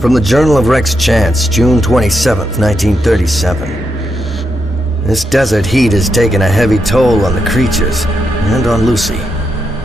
From the Journal of Rex Chance, June 27th, 1937. This desert heat has taken a heavy toll on the creatures, and on Lucy.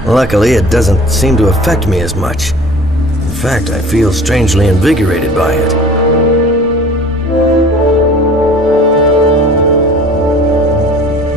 Luckily, it doesn't seem to affect me as much. In fact, I feel strangely invigorated by it.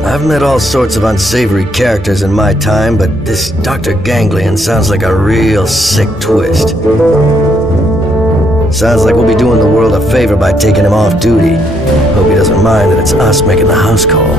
I've met all sorts of unsavory characters in my time, but this Dr. Ganglion sounds like a real sick twist. Sounds like we'll be doing the world a favor by taking him off duty. Hope he doesn't mind that it's us making the house call.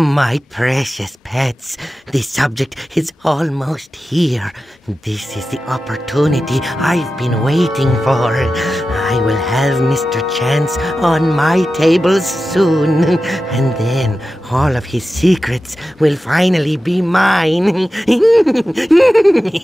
My precious pets, the subject is almost here. This is the opportunity I've been waiting for. I will have Mr. Chance on my table soon, and then all of his secrets will finally be mine.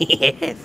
yes.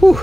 Whew.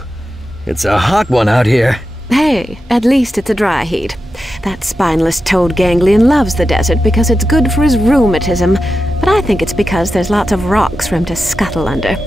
It's a hot one out here. Hey, at least it's a dry heat. That spineless toad Ganglion loves the desert because it's good for his rheumatism, but I think it's because there's lots of rocks for him to scuttle under.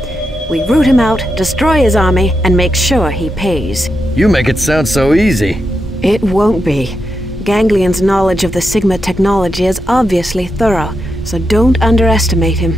We root him out, destroy his army, and make sure he pays. You make it sound so easy. It won't be. Ganglion's knowledge of the Sigma technology is obviously thorough, so don't underestimate him.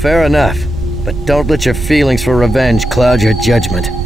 Fair enough, but don't let your feelings for revenge cloud your judgment.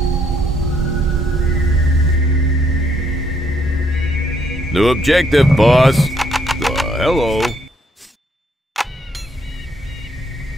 New objective, boss. Uh, hello.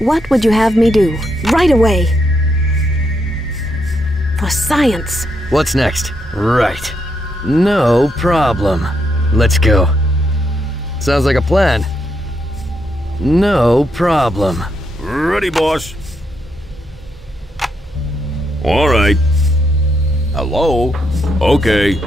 What would you have me do? Right away! For science! What's next? Right. No problem. Let's go. Sounds like a plan. No problem. Ready, boss. All right. Hello? Okay.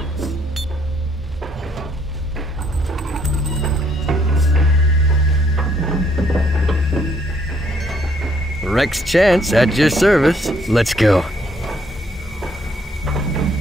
Rex Chance at your service. Let's go.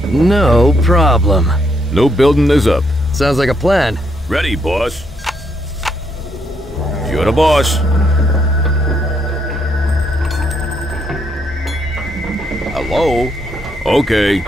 No problem. No building is up. Sounds like a plan. Ready, boss. You're the boss. Hello? Okay.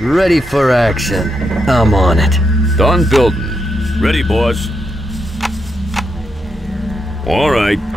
Ready for action. I'm on it. Done building. Ready, boss. All right.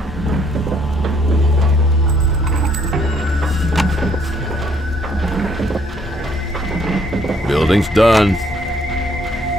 Building's done.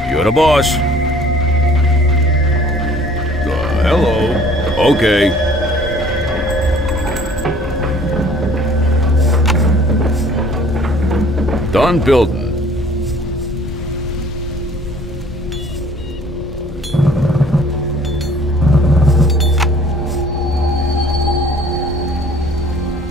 You're the boss. Uh, hello. Okay. Done building.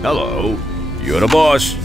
Hello. You're the boss.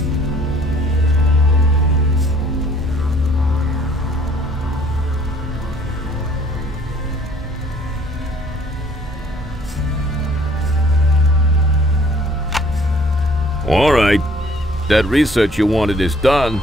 That research you wanted is done.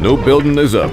No building is up.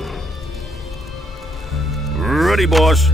Ready, boss.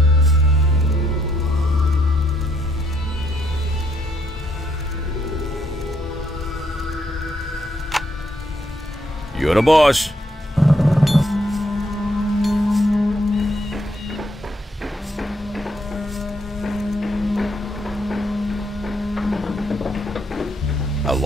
You're the boss.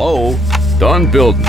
Hello? Done building.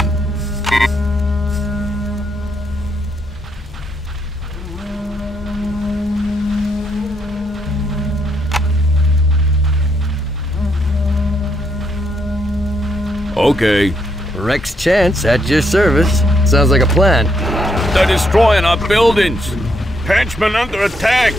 Okay. Rex Chance at your service. Sounds like a plan. They're destroying our buildings. Henchmen under attack.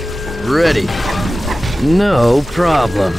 Ready. No problem.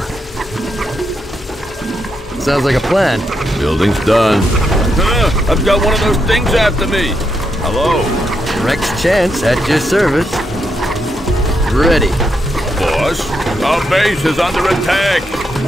Sounds like a plan. Building's done. Uh, I've got one of those things after me. Hello? Rex Chance at your service. Ready. Boss, our base is under attack.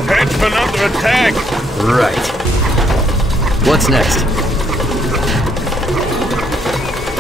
Henchman under attack. Right. What's next?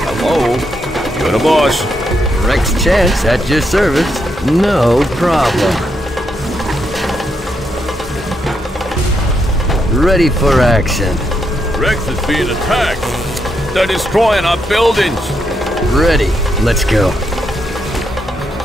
Hello? You're the boss. Rex Chance at your service. No problem. Ready for action. Rex is being attacked. They're destroying our buildings. Ready. Let's go.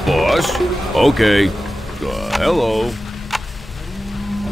Boss? Okay. Uh, hello.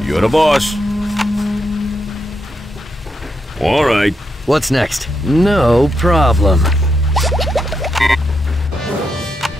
You're the boss. All right. What's next? No problem.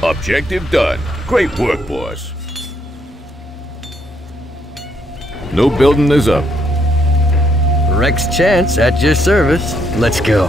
Objective done. Great work, boss. No building is up. Rex Chance at your service. Let's go.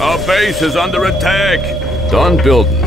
Our base is under attack. Done building.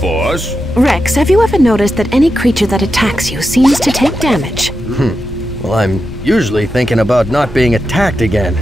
Boss? Rex, have you ever noticed that any creature that attacks you seems to take damage? Hmm. Well, I'm usually thinking about not being attacked again.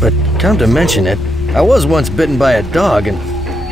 But come to mention it, I was once bitten by a dog and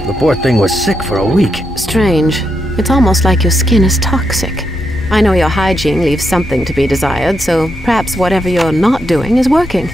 the poor thing was sick for a week. Strange. It's almost like your skin is toxic. I know your hygiene leaves something to be desired, so perhaps whatever you're not doing is working.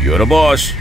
You're the boss.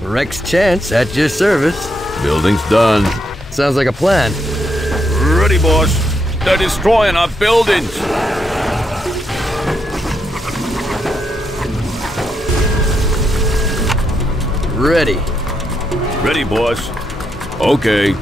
Rex Chance at your service. Building's done. Sounds like a plan. Ready, boss. They're destroying our buildings. Ready. Ready, boss. Okay.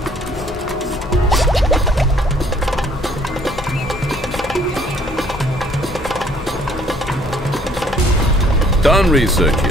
Done researching.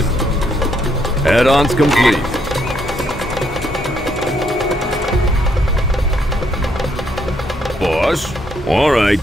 Add-ons complete. Boss? All right.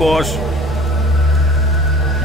Boss.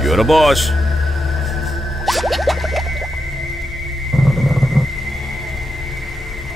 You're the boss.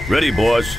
Ready, boss.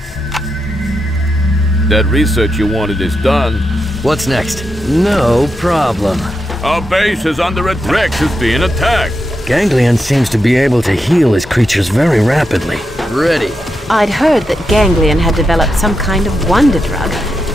That research you wanted is done. What's next? No problem. Our base is under attack. Rex is being attacked. Ganglion seems to be able to heal his creatures very rapidly. Ready. I'd heard that Ganglion had developed some kind of wonder drug.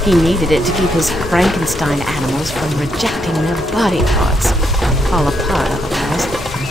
He needed it to keep his Frankenstein animals from rejecting their body parts. Fall apart otherwise.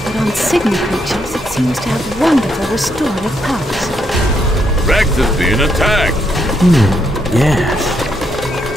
But on Sigma creatures, it seems to have wonderful restorative powers. Rex is being attacked. Hmm, Yes.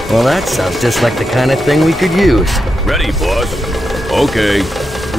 Well, that sounds just like the kind of thing we could use. Ready, boss. Okay.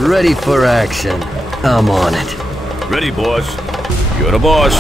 Ready for action. I'm on it. Ready, boss. You're the boss.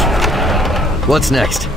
What's next?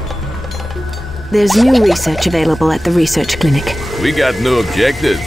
There's new research available at the research clinic. We got new objectives.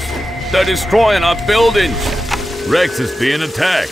They're destroying our buildings. Rex is being attacked.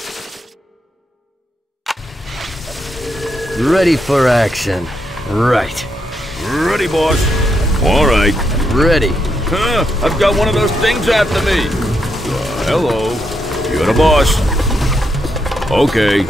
Ready for action. Right. Ready, boss. All right. Ready. Huh, I've got one of those things after me. Uh, hello. You're the boss. Okay.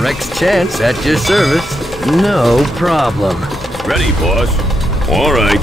Rex Chance at your service. No problem. Ready, boss. All right.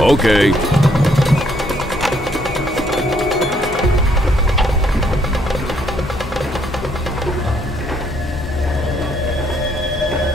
Okay.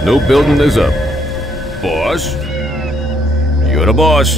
No building is up. Boss? You're the boss.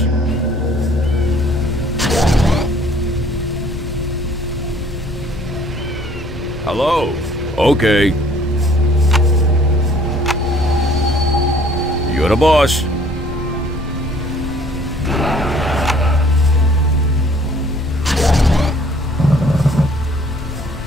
Hello. Okay. You're the boss.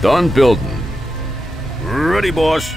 Done building. Ready, boss.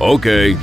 Okay.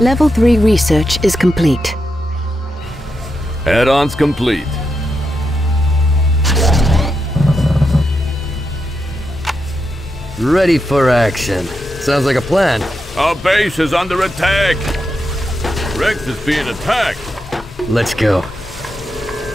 Level 3 research is complete. Add-ons complete. Ready for action. Sounds like a plan. Our base is under attack. Rex is being attacked. Let's go.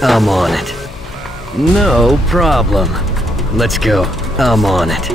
I'm on it. No problem. Let's go. I'm on it.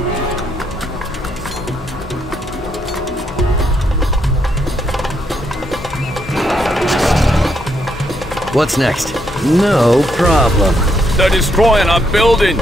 What's next? No problem. They're destroying our buildings.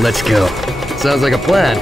Let's go. Sounds like a plan.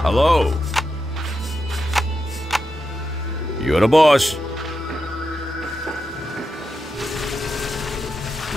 Hello. You're the boss.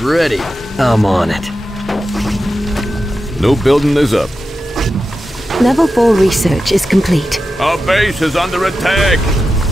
Ready. I'm on it. New building is up. Level 4 research is complete. Our base is under attack.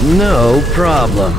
No problem.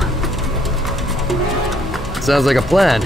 Sounds like a plan.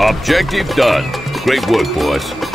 Objective done. Great work, boss.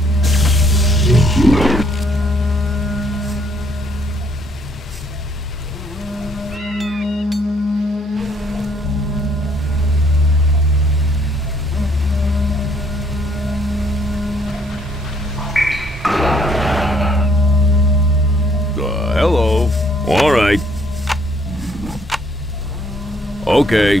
Okay.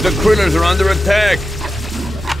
The critters are under attack.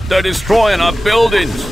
They're destroying our buildings.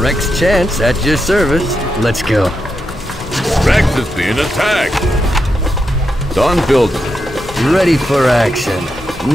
Rex Chance at your service. Let's go. Rex is being attacked. Done building. Ready for action.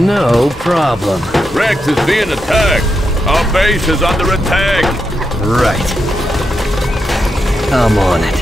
No problem. Rex is being attacked. Our base is under attack. Right. I'm on it.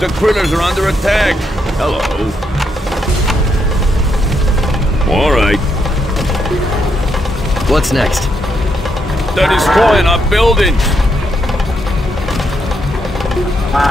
The critters are under attack. Hello. All right. What's next? They're destroying our buildings. Ready,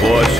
boss.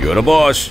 You're the boss.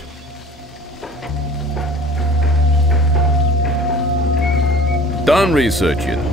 Done researching.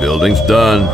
Building's done.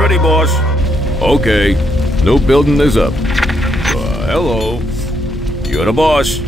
Ready, boss. Okay. New building is up. Uh, hello. You're the boss.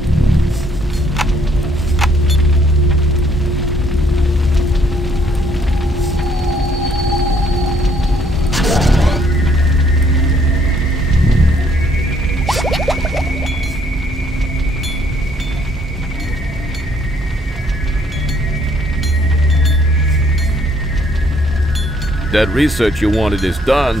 That research you wanted is done.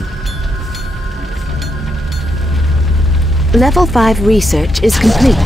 Level 5 research is complete.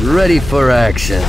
Ready for action.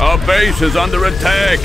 Our base is under attack.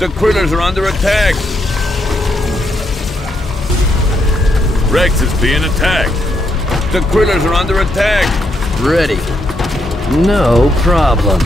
The critters are under attack. Rex is being attacked. The critters are under attack. Ready. No problem.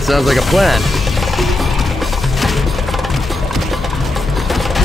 Sounds like a plan.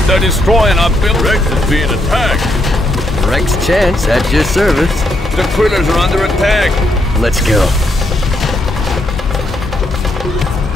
They're destroying our building. Rex is being attacked. Rex Chance at your service. The critters are under attack. Let's go.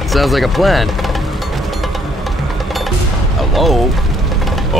Sounds like a plan. Hello?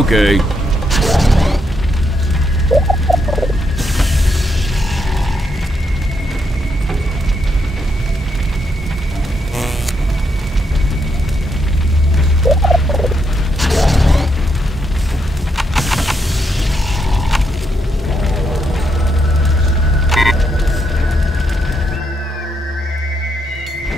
Okay.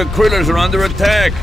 The critters are under attack.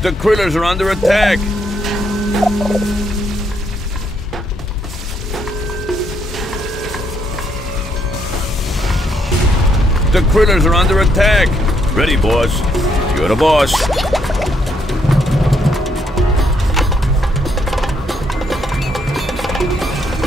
The critters are under attack. The critters are under attack. Ready, boss. You're the boss.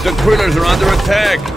The critters are under attack.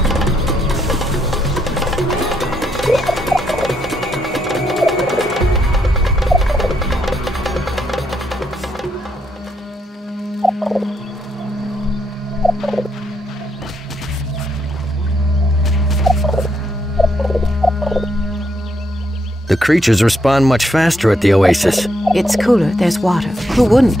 Creatures respond much faster at the oasis. It's cooler, there's water. Who wouldn't?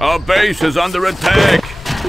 Our base is under attack.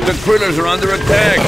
The critters are under attack.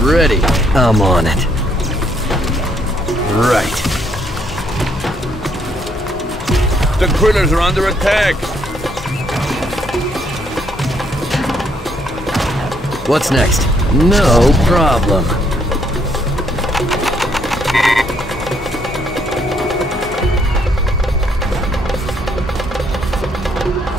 Ready. I'm on it. Right. The critters are under attack. What's next? No problem.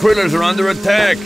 Critters are under attack.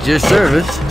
At your service.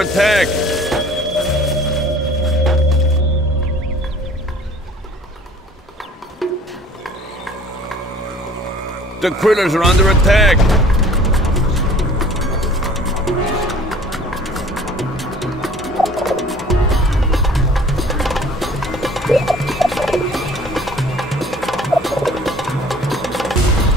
Attack. The critters are under attack.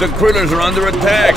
The critters are under attack.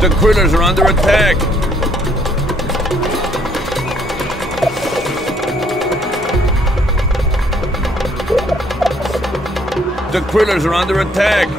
The critters are under attack. The critters are under attack.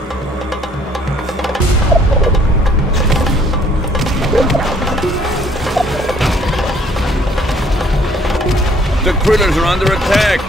The critters are under attack.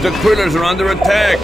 The critters are under attack.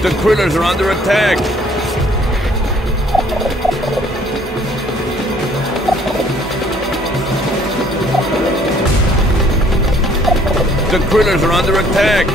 The critters are under attack. The critters are under attack.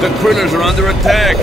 The critters are under attack.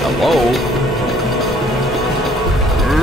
Hello?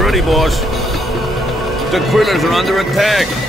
Ready, boss. The critters are under attack.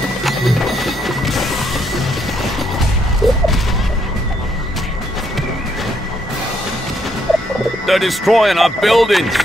They're destroying our buildings.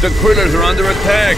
The critters are under attack.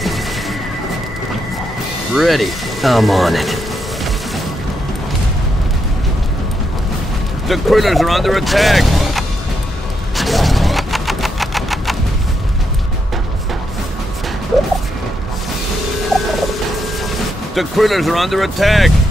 Ready. I'm on it. The critters are under attack. The critters are under attack.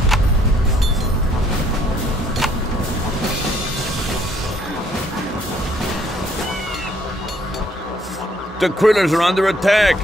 The critters are under attack.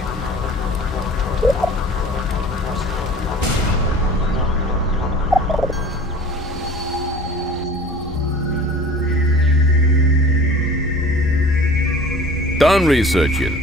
Done researching.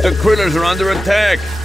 The critters are under attack.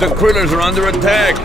The critters are under attack.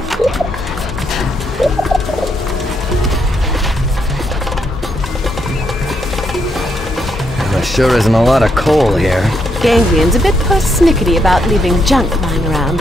There sure isn't a lot of coal here. Ganglion's a bit persnickety about leaving junk lying around.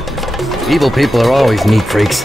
Evil people are always neat freaks.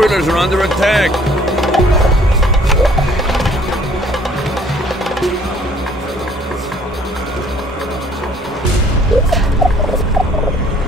critters are under attack.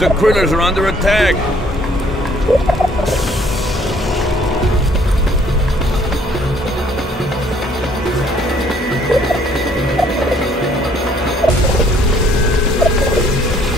The critters are under attack.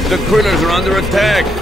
The critters are under attack.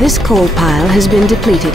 This coal pile has been depleted.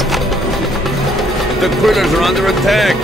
The critters are under attack!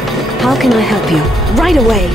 How can I help you? Right away!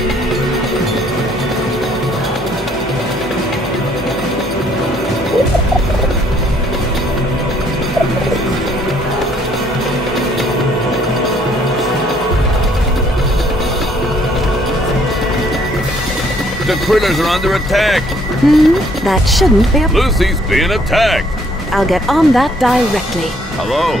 The critters are under attack! Hmm, that shouldn't be a... Lucy's being attacked! I'll get on that directly. Hello?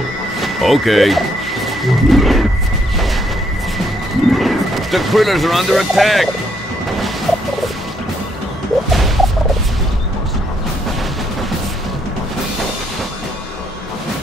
Okay. The critters are under attack!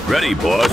Ready, boss.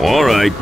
All right.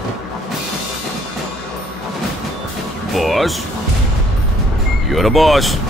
Boss. You're the boss.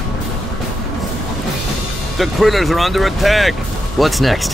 The critters are under attack! What's next?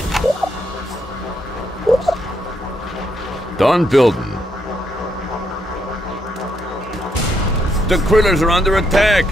Done building. The critters are under attack!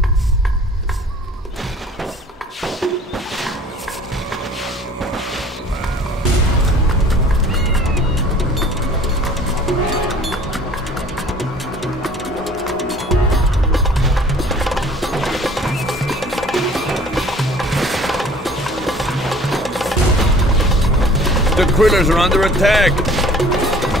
The critters are under attack!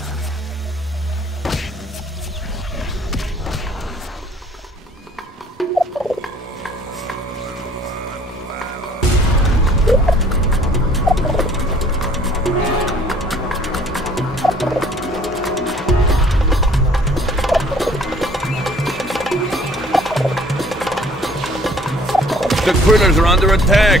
Under attack!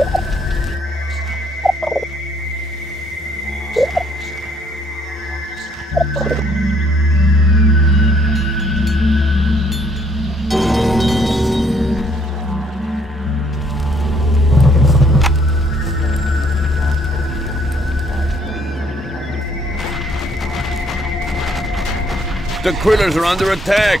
The critters are under attack!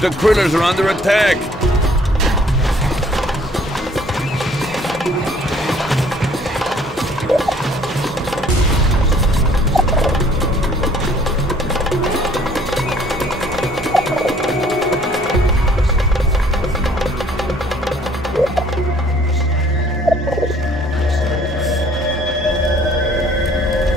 The critters are under attack!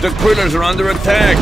The critters are under attack!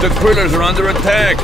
The critters are under attack!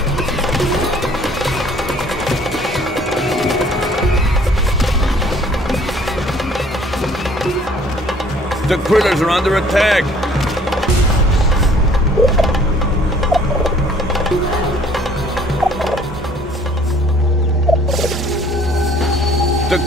The critters are under attack!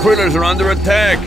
Critters are under attack!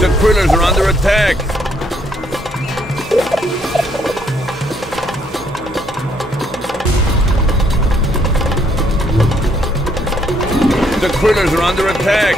The critters are under attack! The critters are under attack!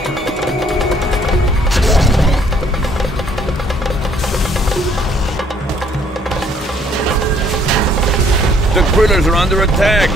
Under attack!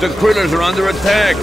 The critters are under attack!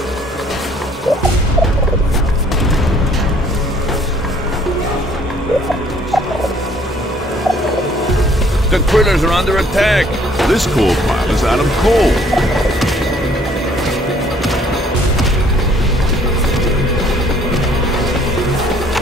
The critters are under attack! This coal pile is out of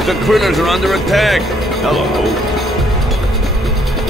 The critters are under attack! Hello.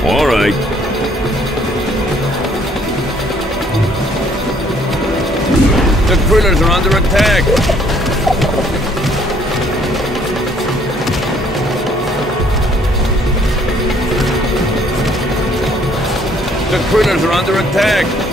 All right. The critters are under attack! The critters are under attack!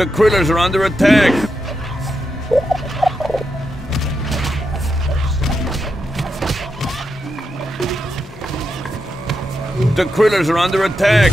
The critters are under attack! The critters are under attack!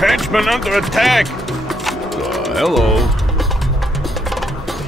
Henchman under attack! Uh, hello.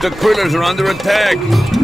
The critters are under attack!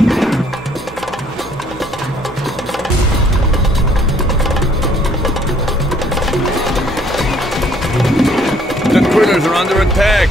Are under attack!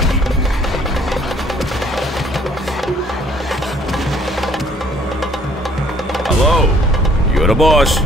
Hello? You're the boss.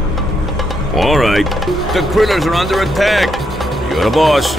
All right. The critters are under attack. You're the boss.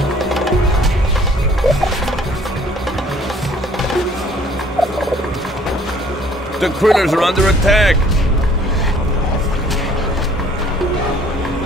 The critters are under attack.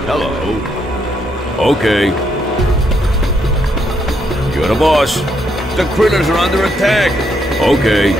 Hello. Okay. You're the boss. The critters are under attack. Okay.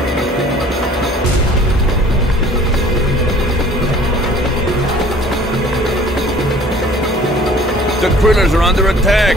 The critters are under attack.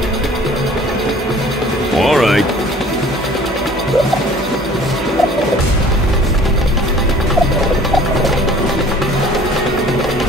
All right.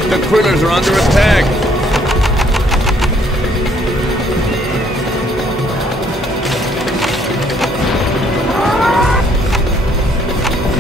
The critters are under attack.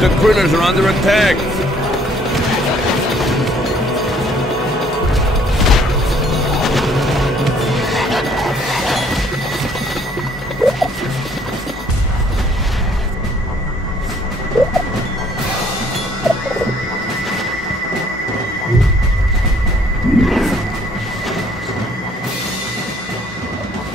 The critters are under attack.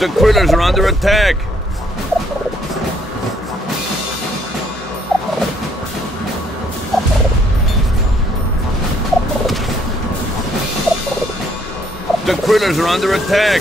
The critters are under attack. The critters are under attack.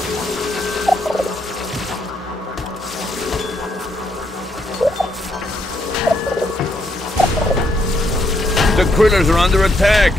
The critters are under attack.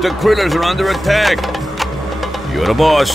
The critters are under attack. You're the boss.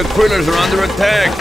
The Krillers are under attack!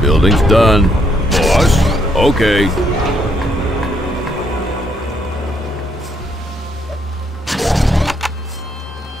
Building's done. Boss? Okay.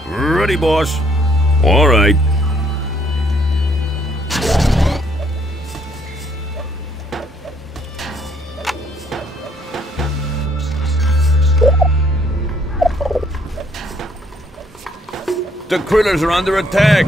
Ready, boss. All right. The Krillers are under attack!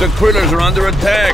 The Krillers are under attack!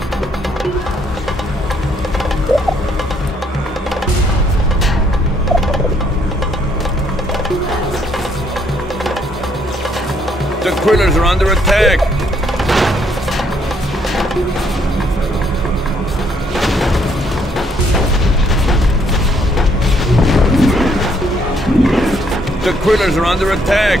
The Krillers are under attack!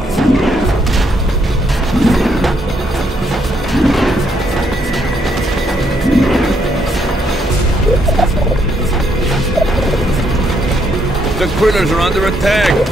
The Krillers are under attack!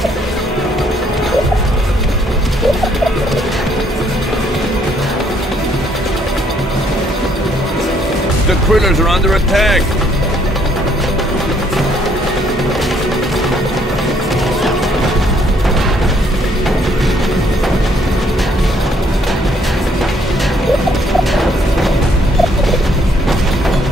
The Krillers are under attack!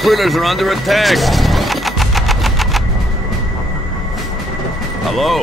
Krillers are under attack! Hello?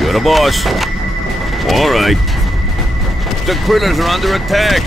You're the boss. All right. The Krillers are under attack!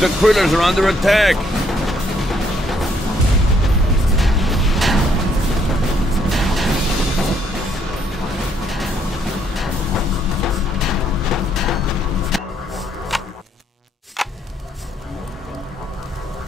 The Krillers are under attack!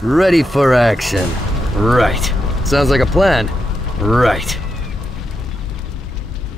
Ready for action. Right. Sounds like a plan. Right.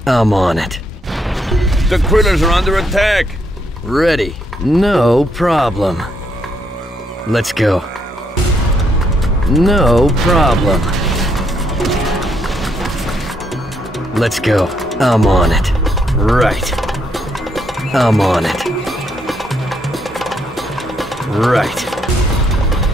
I'm on it. The critters are under attack! Ready. No problem. Let's go. No problem. Let's go. I'm on it. Right. I'm on it. Right.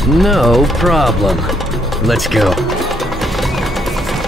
No problem. Let's go.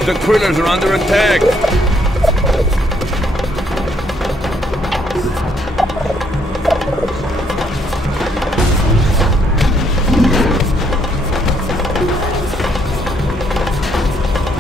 The Krillers are under attack!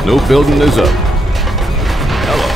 No building is up. Hello.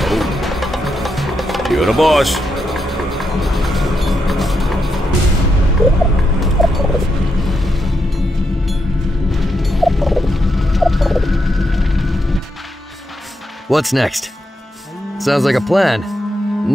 You're the boss. What's next? Sounds like a plan.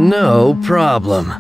No problem.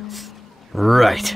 Right.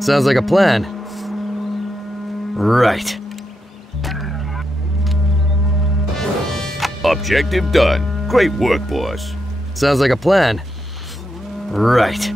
Sounds like a plan. Right. Objective done. Great work, boss. Sounds like a plan. Right.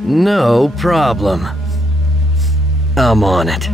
No problem. I'm on it.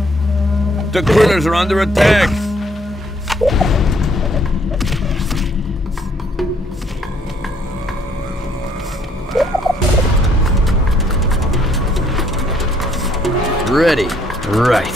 The critters are under attack! Ready. Right.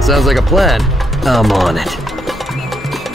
Sounds like a plan. I'm on it.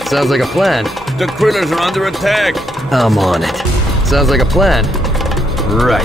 Sounds like a plan. The Krillers are under attack! I'm on it. Sounds like a plan. Right.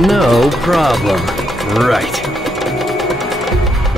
No problem. Right.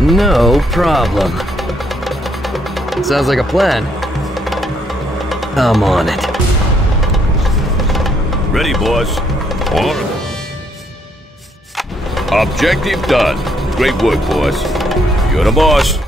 No problem. Sounds like a plan. I'm on it. Ready, boss. On. Objective done. Great work, boss. You're the boss.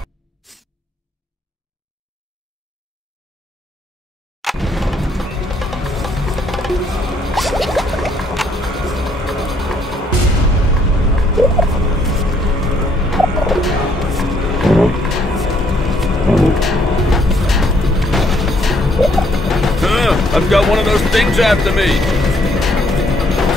I've got one of those things after me.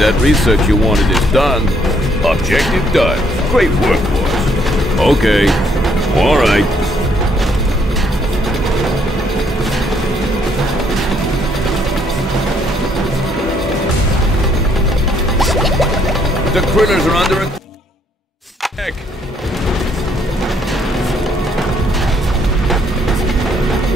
That research you wanted is done. Objective done. Great work, boys. Okay. All right. The critters are under attack.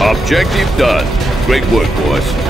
Objective done. Great work, boss.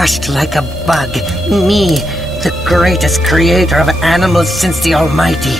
Crushed like a bug. Me, the greatest creator of animals since the Almighty.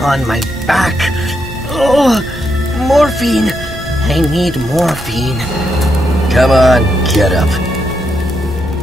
On my back. Oh, morphine. I need morphine. Come on, get up.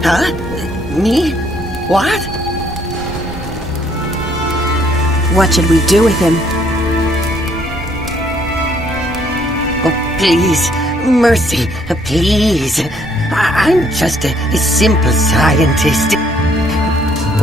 Huh? Me? What? What should we do with him? Oh, please. Mercy, please. I- I'm just a, a simple scientist.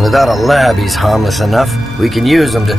Without a lab, he's harmless enough. We can use him to.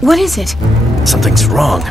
What is it? Something's wrong.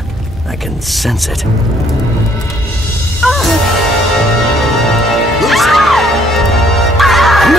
I can sense it.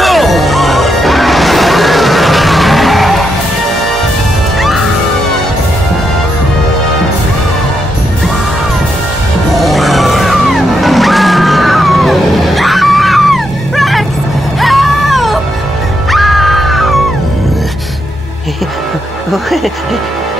Ah!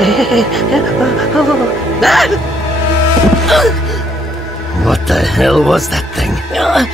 What the hell was that thing? Uh,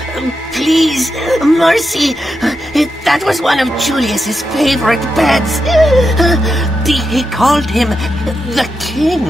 please, mercy. That was one of Julius's favorite pets. He called him the king.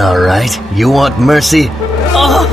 All right, you want mercy? Oh,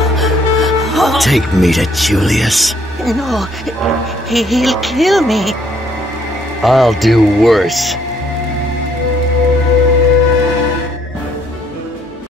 Take me to Julius. no, he- he'll kill me. I'll do worse.